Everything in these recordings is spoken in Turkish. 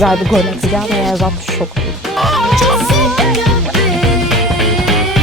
güzel bir gol atacağım ve Nevzat şok.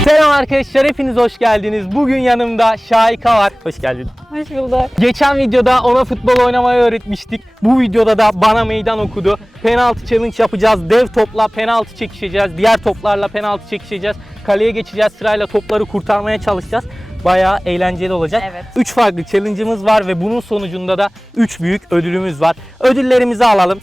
Selam arkadaşlar hepiniz hoş geldiniz. Bugün yanımda Şahika var. Hoş geldin. Hoş bulduk. Geçen videoda ona futbol oynamayı öğretmiştik. Bu videoda da bana meydan okudu. Penaltı challenge yapacağız. Dev topla penaltı çekişeceğiz. Diğer toplarla penaltı çekişeceğiz. Kaleye geçeceğiz. Sırayla topları kurtarmaya çalışacağız. Bayağı eğlenceli olacak. Evet. 3 farklı challenge'ımız var ve bunun sonucunda da 3 büyük ödülümüz var. Ödüllerimizi alalım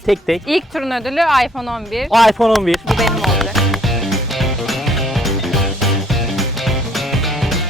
tek tek. İlk turun ödülü iPhone 11. O iPhone 11, Bu benim olacak.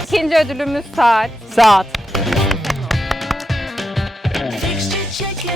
İkinci ödülümüz saat. saat.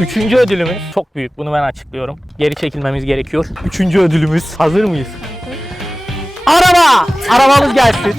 Üçüncü ödülümüz çok büyük. Bunu ben açıklıyorum. Geri çekilmemiz gerekiyor. Üçüncü ödülümüz. Hazır mıyız? Araba! Arabamız gelsin.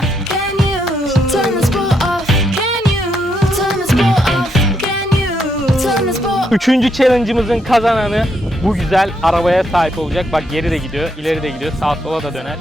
Üçüncü challenge'ımızın kazananı bu güzel arabaya sahip olacak. Bak geri de gidiyor, ileri de gidiyor, sağa sola da döner.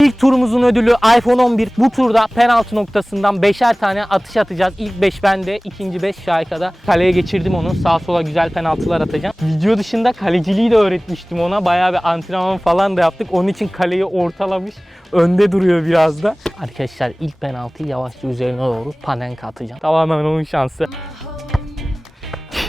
İlk turumuzun ödülü iPhone 11. Bu turda penaltı noktasından beşer tane atış atacağız. İlk 5 bende, ikinci 5 Şahika'da. Kaleye geçirdim onu. Sağa sola güzel penaltılar atacağım. Video dışında kaleciliği de öğretmiştim ona. Bayağı bir antrenman falan da yaptık. Onun için kaleyi ortalamış. Önde duruyor biraz da. Arkadaşlar ilk penaltıyı yavaşça üzerine doğru panenka atacağım. Tamamen onun şansı.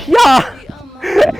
ya!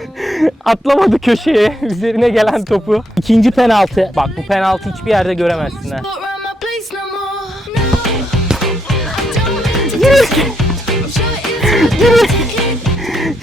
Atlamadı köşeye üzerine gelen topu. İkinci penaltı. Bak bu penaltı hiçbir yerde göremezsin ha.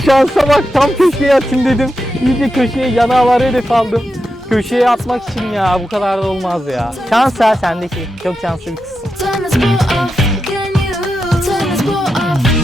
Şansa bak tam köşeye atayım dedim. İyice köşeye yana var hedef aldım. Köşeye atmak için ya bu kadar da olmaz ya. Şans ha sendeki. Çok şanslı bir kızsın.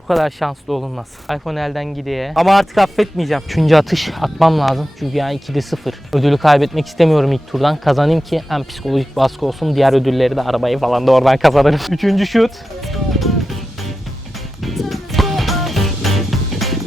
Bu kadar şanslı olunmaz. iPhone elden gideye. Ama artık affetmeyeceğim. Üçüncü atış atmam lazım. Çünkü yani 2'de 0. Ödülü kaybetmek istemiyorum ilk turdan. Kazanayım ki hem psikolojik baskı olsun. Diğer ödülleri de arabayı falan da oradan kazanırım. Üçüncü şut.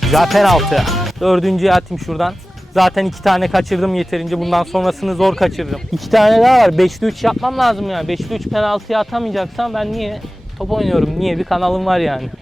Güzel penaltı. Dördüncüye atayım şuradan. Zaten iki tane kaçırdım yeterince. Bundan sonrasını zor kaçırırım. İki tane daha var. 5'te 3 yapmam lazım yani. 5'te 3 penaltıyı atamayacaksam ben niye top oynuyorum? Niye? Bir kanalım var yani.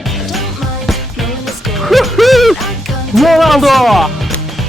Ronaldo!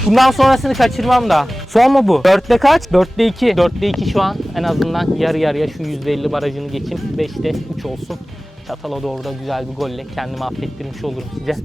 Bundan sonrasını kaçırmam da. Son mu bu? 4'te kaç? 4'te 2. 4'te 2 şu an. En azından yarı yarıya şu %50 barajını geçeyim. 5'te 3 olsun. Çatala doğru da güzel bir golle kendimi affettirmiş olurum size.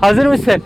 Hazır mısın?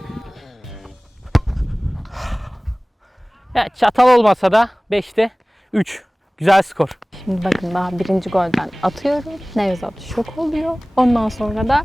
Ya çatal olmasa da 5'te 3. Güzel skor. Şimdi bakın daha birinci golden atıyorum. Nevzat şok oluyor. Ondan sonra da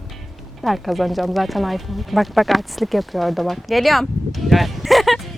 ben kazanacağım zaten iPhone. Bak bak artistlik yapıyor orada bak. Geliyorum. Gel.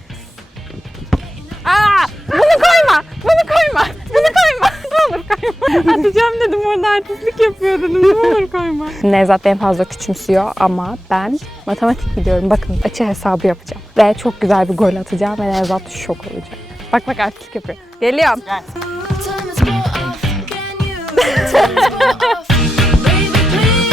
Atacağım dedim orada artistlik yapıyordunuz. Ne olur koyma. Nevzat en fazla küçümsüyor ama ben matematik biliyorum. Bakın açı hesabı yapacağım. Ve çok güzel bir gol atacağım ve Nevzat şok olacak. Bak bak artistlik yapıyor. Geliyorum.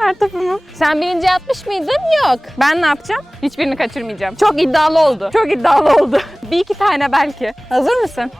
Ver topumu. Sen birinci atmış mıydın? Yok. Ben ne yapacağım? Hiçbirini kaçırmayacağım. Çok iddialı oldu. Çok iddialı oldu. Bir iki tane belki. Hazır mısın?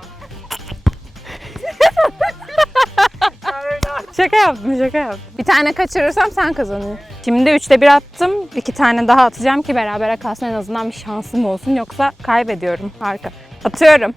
Şaka yaptım, şaka yaptım. Bir tane kaçırırsam sen kazanıyorsun. Şimdi üçte bir attım. İki tane daha atacağım ki berabere kalsın en azından bir şansım olsun. Yoksa kaybediyorum. Harika. Atıyorum.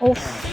Of.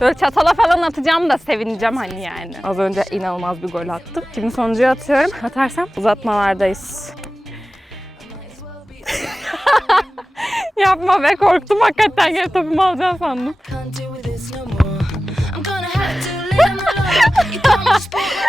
Böyle çatala falan atacağım da sevineceğim hani yani. Az önce inanılmaz bir gol attım. Şimdi sonuncuyu atıyorum. Atarsam uzatmalardayız. Yapma be korktum hakikaten gel topumu alacağım sandım.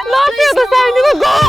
Ne yapıyordu place sen no gibi gol?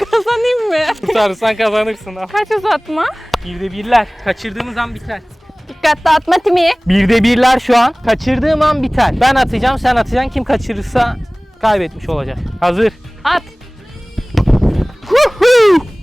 Kazanayım mı? Tutarsan kazanırsın ha. Kaç uzatma? Birde birler. Kaçırdığımız an biter. Dikkatli atma Timi. Birde birler şu an. Kaçırdığım an biter. Ben atacağım, sen atacaksın. Kim kaçırırsa kaybetmiş olacak. Hazır. At.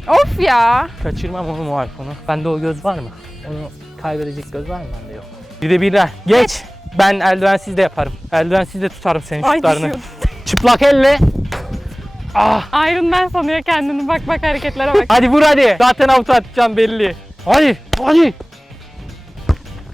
Of ya. Kaçırmam oğlum o iPhone'u. Bende o göz var mı? Onu kaybedecek göz var mı? Bende yok. Birde birler. Geç. Ben eldivensiz de yaparım. Eldivensiz de tutarım senin Ay şutlarını. düşüyordum. Çıplak elle. Ah. Iron Man sanıyor kendini. Bak bak hareketlere bak. Hadi vur hadi. Zaten avuta atacağım belli. Hadi. Hadi.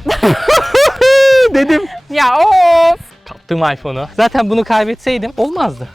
Dedim. Ya of. Kaptım iPhone'u. Zaten bunu kaybetseydim olmazdı.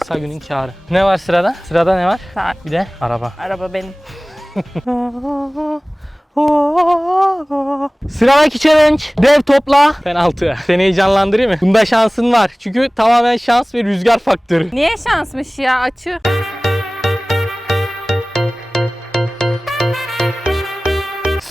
Kısa günün kârı. Ne var sırada? Sırada ne var? Saat. Bir de araba. Araba benim. Sıradaki challenge dev topla penaltı. Seni heyecanlandırayım mı? Bunda şansın var. Çünkü tamamen şans ve rüzgar faktörü. Niye şansmış ya açı?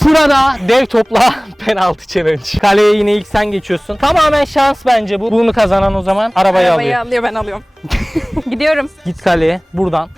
Sırada dev topla penaltı challenge. Kaleye yine ilk sen geçiyorsun. Tamamen şans bence bu. Bunu kazanan o zaman arabayı, Arabayı alıyor. alıyor ben alıyorum. Gidiyorum. Git kaleye buradan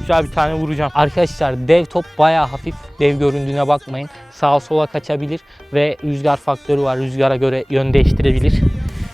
güzel bir tane vuracağım. Arkadaşlar dev top bayağı hafif. Dev göründüğüne bakmayın. Sağa sola kaçabilir ve rüzgar faktörü var. Rüzgara göre yön değiştirebilir.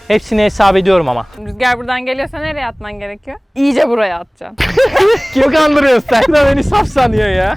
Hepsini hesap ediyorum ama. Rüzgar buradan geliyorsa nereye atman gerekiyor? İyice buraya atacaksın. Kimi kandırıyorsun sen? Beni saf sanıyor ya.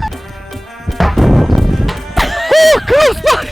Oh crossbar!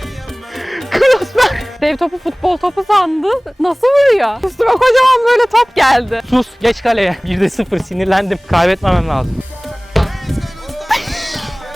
Crossbar! Dev topu futbol topu sandı. Nasıl vuruyor? Üstüme kocaman böyle top geldi. Sus geç kaleye. 1'de 0 sinirlendim. Kaybetmemem lazım.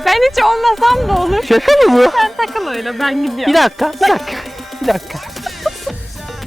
Ben hiç olmasam da olur. Şaka mı bu? Sen takıl öyle ben gidiyorum. Bir dakika, bir dakika, bir dakika.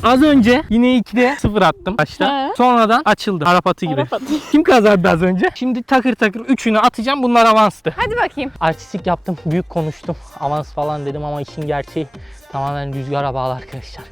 Az önce yine 2'de 0 attım başta. He. Sonradan açıldı. Arap atı gibi. Arap atı. Kim kazandı az önce? Şimdi takır takır 3'ünü atacağım. Bunlar avanstı. Hadi bakayım. Artistik yaptım. Büyük konuştum. Avans falan dedim ama işin gerçeği tamamen rüzgara bağlı arkadaşlar.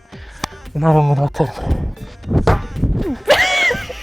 Umarım bunu atarım.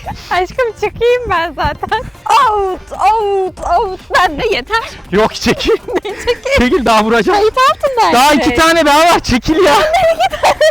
Aşkım çıkayım ben zaten. Out, out, out. Ben de yeter. Yok çekil. Çekil. çekil daha vuracağım. Kayıt altında. Daha iki tane daha var. Çekil ya.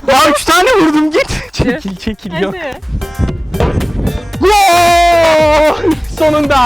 daha üç tane vurdum git. Çekil çekil yok. Hadi. Gol! Sonunda!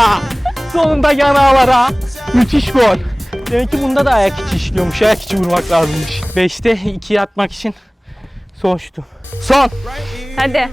Sonunda yanağlara. Müthiş gol. Demek ki bunda da ayak içi işliyormuş. Ayak içi vurmak lazımmış. 5'te 2'ye atmak için son. Son! Hadi.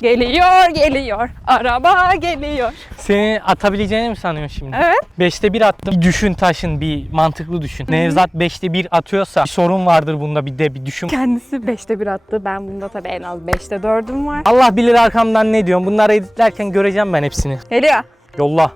Geliyor, geliyor. Araba geliyor. Seni atabileceğini mi sanıyorsun şimdi? Evet. 5'te 1 attım. Bir düşün taşın bir mantıklı düşün. Nevzat 5'te 1 atıyorsa bir sorun vardır bunda bir de bir düşün. Kendisi 5'te 1 attı. Ben bunda tabii en az 5'te 4'üm var. Allah bilir arkamdan ne diyorum. Bunları editlerken göreceğim ben hepsini. Geliyor. Yolla.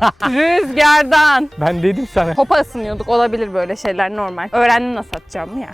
Rüzgardan. Ben dedim sana. Topa ısınıyorduk. Olabilir böyle şeyler normal. Öğrendim nasıl atacağımı ya.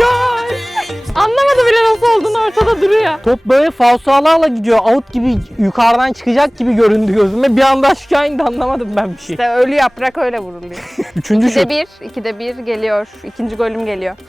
Gol. Anlamadı bile nasıl olduğunu ortada duruyor. Top böyle falsolarla gidiyor. Out gibi yukarıdan çıkacak gibi göründü gözüme. Bir anda aşağı indi anlamadım ben bir şey. İşte ölü yaprak öyle vuruluyor. Üçüncü 2'de şut. 1, 2'de 1 geliyor. İkinci golüm geliyor.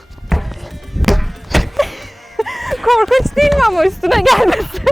Korkunç değil mi ama üstüne gelmesi?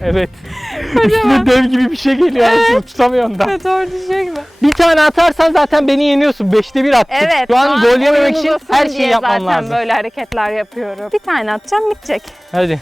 Evet. Üstüne dev gibi bir şey geliyor. Evet. Tutamıyorum da. Evet orada şey gibi. Bir tane atarsan zaten beni yeniyorsun. Beşte bir attın. Evet. Şu an gol yememek için her şeyi yapmam zaten lazım. böyle hareketler yapıyorum. Bir tane atacağım bitecek. Hadi.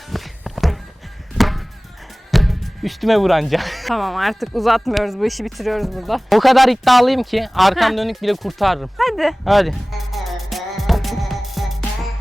Üstüme vur anca. Tamam artık uzatmıyoruz bu işi bitiriyoruz burada. O kadar iddialıyım ki arkam dönük bile kurtarırım. Hadi. Hadi.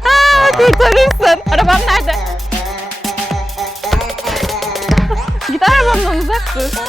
Aa, kurtarırsın. Arabam nerede? Git arabamdan uzak dur.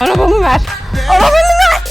Arabamı ver. Arabamı ver.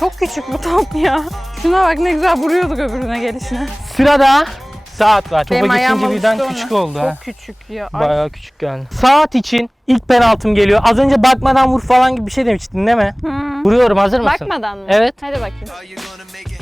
Çok küçük bu top ya. Şuna bak ne güzel vuruyorduk öbürüne gelişine. Sırada saat var. Topa Benim ayağım geçince birden alıştı küçük ona. oldu ha. Çok küçük ya. Ay. Bayağı küçük geldi. Saat için ilk penaltım geliyor. Az önce bakmadan vur falan gibi bir şey demiştin değil mi? Hı. Vuruyorum hazır mısın? Bakmadan mı? Evet. Hadi bakayım. Are you gonna make it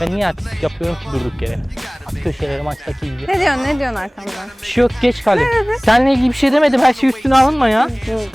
Ben niye artistik yapıyorum ki durduk yere? At köşeleri maçtaki gibi. Ne diyorsun ne diyorsun arkamdan? Bir şey yok geç kale. Seninle ilgili bir şey demedim. Her şey üstüne alınma ya.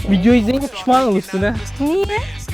Video izleyince pişman olursun ha. Niye?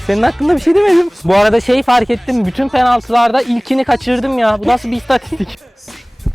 Senin hakkında bir şey demedim. Bu arada şey fark ettim. Bütün penaltılarda ilkini kaçırdım ya. Bu nasıl bir istatistik?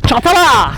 Çatala!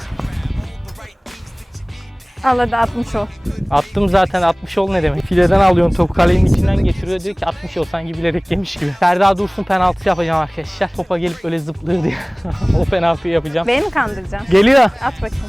Al hadi 60 ol. Attım zaten 60 ol ne demek? Fileden alıyorsun topu kalenin içinden geçiriyor diyor ki 60 ol sanki bilerek yemiş gibi. Serdar Dursun penaltısı yapacağım arkadaşlar. Topa gelip böyle zıplıyor diye. o penaltıyı yapacağım. Beni mi kandıracaksın? Geliyor. At bakayım.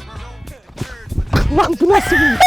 Lan bu nasıl bir...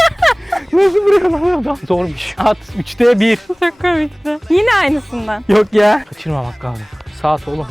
nasıl vuruyor lan adam? Zormuş. At 3'te 1. Çok komikti. Yine aynısından. Yok ya. Kaçırmamak lazım. Saat oğlum.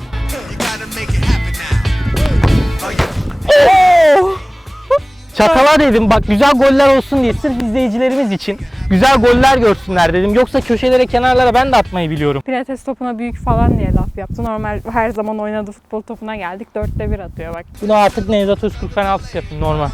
Çatala dedim bak güzel goller olsun diye sırf izleyicilerimiz için Güzel goller görsünler dedim. Yoksa köşelere, kenarlara ben de atmayı biliyorum. Pilates topuna büyük falan diye laf yaptı. Normal her zaman oynadığı futbol topuna geldik. Dörtte bir atıyor bak. Bunu artık Nevzat Özkurt penaltısı yapayım normal.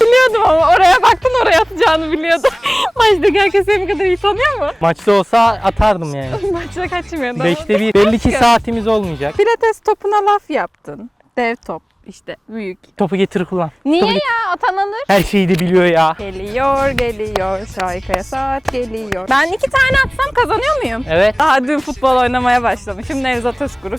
Biliyordum ama oraya baktın oraya atacağını biliyordum. Maçtaki herkes seni kadar iyi tanıyor mu? Maçta olsa atardım yani. Maçta kaçmıyordu. Beşte bir. Belli ki saatimiz olmayacak. Pilates topuna laf yaptın. Dev top işte büyük. Topu getir kullan. Niye Topu ya atan alır? Her şeyi de biliyor ya. Geliyor geliyor şarkıya saat geliyor. Ben iki tane atsam kazanıyor muyum? Evet. Daha dün futbol oynamaya başlamışım. Nevzat Özkur'u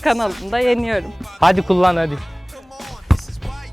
kanalında yeniyorum. Hadi kullan hadi.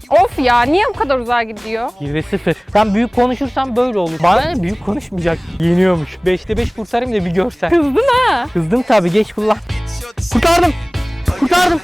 Of ya niye bu kadar uzağa gidiyor? 1'de 0. Sen büyük konuşursan böyle olur. Bana ne büyük konuşmayacak. Yeniyormuş. 5'te 5 kurtarayım da bir görsen. Kızdın ha. Kızdım tabii geç kullan. Kurtardım. Kurtardım.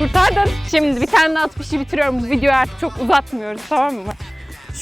Kurtardın. Şimdi bir tane daha atmışı bitiriyorum. Bu videoyu artık çok uzatmıyoruz tamam mı?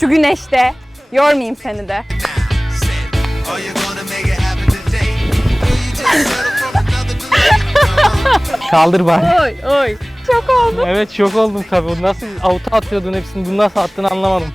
Şu güneşte. Yormayayım seni de. Kaldır bari. Oy oy. Çok oldu. Evet şok oldum tabii. Bu Nasıl avuta atıyordun hepsini. Bunu nasıl attığını anlamadım.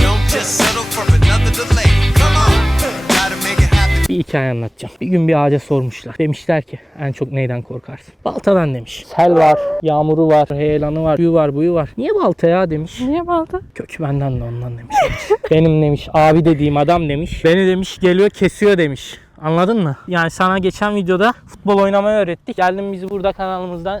Bir hikaye anlatacağım. Bir gün bir ağaca sormuşlar. Demişler ki en çok neyden korkarsın? Baltadan demiş. Sel var, yağmuru var, heyelanı var, buyu var, buyu var. Niye balta ya demiş. Niye balta? Kökü benden de ondan demiş. Benim demiş abi dediğim adam demiş. Beni demiş geliyor kesiyor demiş. Anladın mı? Yani sana geçen videoda futbol oynamayı öğrettik. Geldin bizi burada kanalımızdan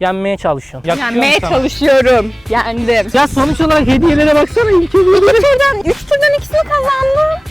yenmeye çalışıyorsun. Yakışıyor Yenmeye sana? çalışıyorum. Yendim. Ya sonuç olarak hediyelere baksana ilk hediyeleri. turdan, üç turdan ikisini kazandım.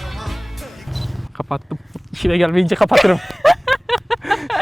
Kapattım. İşime gelmeyince kapatırım.